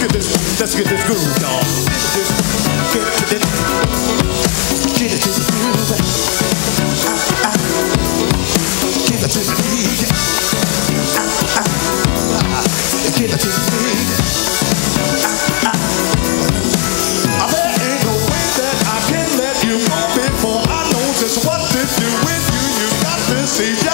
Let's get this, let's get this groove. Get this, get this.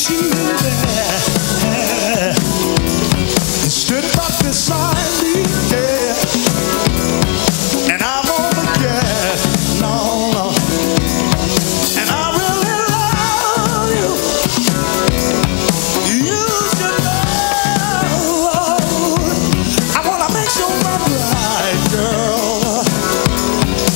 she knew that.